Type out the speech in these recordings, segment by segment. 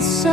想，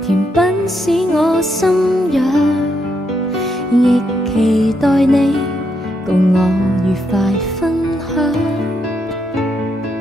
甜品使我心痒，亦期待你共我愉快分享。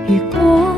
如果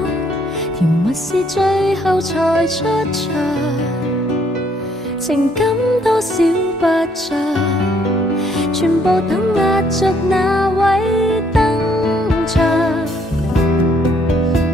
甜蜜是最後才出場，情感多少不像，全部等壓着那位登場。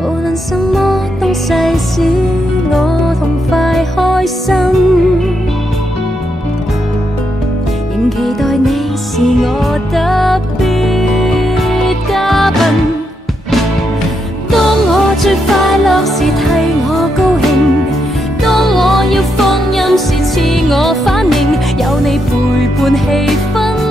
無論什麼细小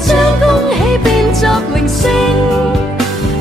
将恭喜变作荣升，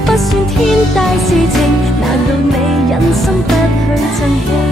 不算天大事情，难道你忍心不去贈慶？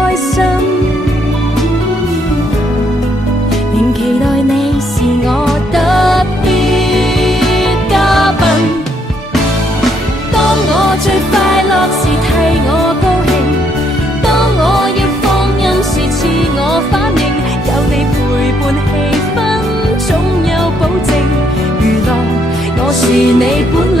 你本領，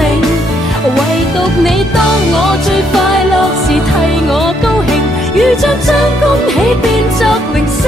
唯獨你當我最快樂時替我高興，如像將恭喜變作鈴聲。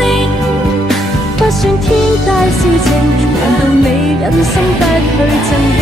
不算天大事情，難道你忍心不去贈慶？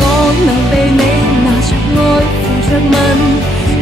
我能被你拿着愛扶着問，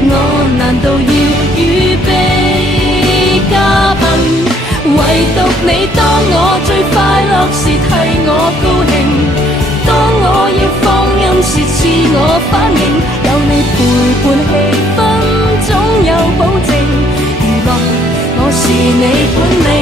我難道要預備嘉賓？唯獨你當我最快樂時替我高興，當我我要放任时赐我反应，有你陪伴气氛总有保证。娱乐我是你本领，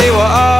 they were all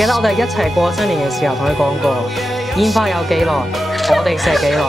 記得我哋一齊過新年嘅時候，同佢講過，煙花有幾耐，我哋射幾耐，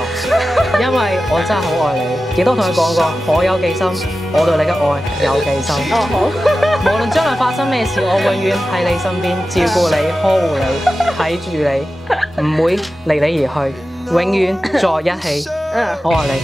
因為我真係好愛你。亦都同佢講過，我有幾深，我對你嘅愛有幾深。哦，好。無論將來發生咩事，我永遠喺你身邊，照顧你、呵護你、睇住你，唔會離你而去。永遠在一起。嗯。我愛你。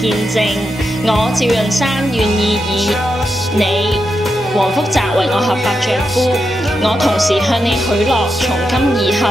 見證，我趙潤山願意以你黃福澤為我合法丈夫。我同時向你許諾，從今以後，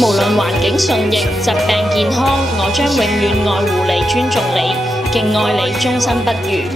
無論環境顺逆、疾病健康，我將永遠愛護你、尊重你、敬愛你，終身不渝。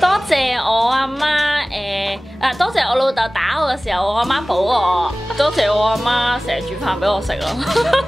多謝我阿媽誒啊！多謝我老豆打我嘅時候，我阿媽保我。多謝我阿媽成日煮飯俾我食咯。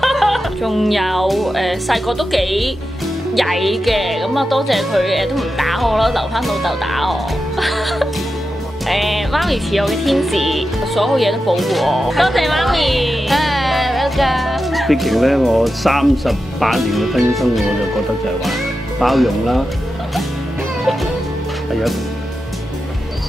仲有誒細個都幾曳嘅，咁啊多謝佢誒都唔打我咯，留翻老豆打我。誒媽咪似我嘅天使，所有嘢都保護我。多謝媽咪。誒畢竟咧，我三十八年嘅婚姻生活，我就覺得就係話包容啦，係有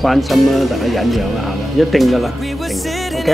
關心啦，大家忍讓一下啦，一定噶啦，一定，OK，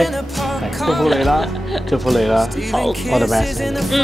係祝福你啦，祝福你啦，好，all the best。嗯。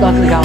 多謝教我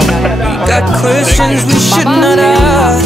Got questions we should not ask.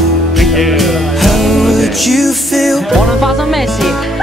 How would you feel? 無論發生咩事，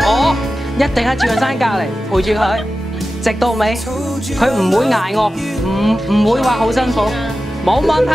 我一定喺趙潤山隔離陪住佢，直到尾。佢唔會捱餓，唔唔會話好辛苦，冇問題，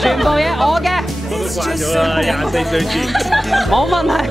全部嘢我嘅，慣咗啦，廿四歲住冇問題。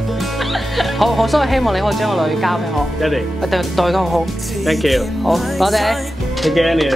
好，好，所以希望你可以將個女交俾我，一定。對對佢好。好，，thank you，好多謝。你驚你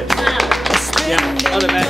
，yeah，all the best，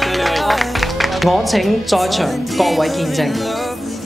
我請在場各位見證，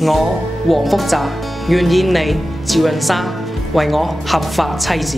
我黃福澤願意你趙潤山为我合法妻子。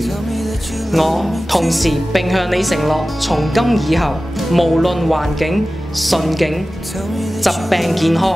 我同时并向你承诺，从今以后，无论环境顺境、疾病健康，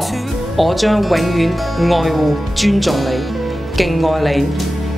我将永远爱护、尊重你、敬爱你，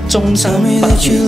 终生不渝